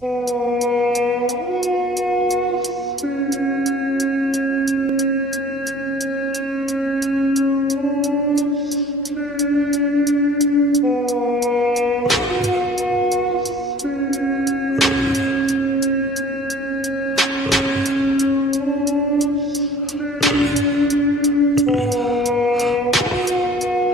Música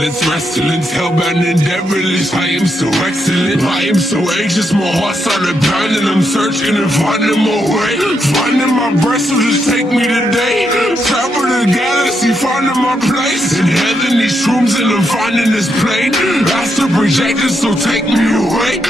pestilence, wrestlings, hellbound and devilish. I am so excellent, I am so anxious, my heart started pounding. I'm searching and finding my way, finding my breath, so just take me today. Travel the galaxy, finding my place. In heaven, these shrooms, and I'm finding this plane. Master projected, so take me away.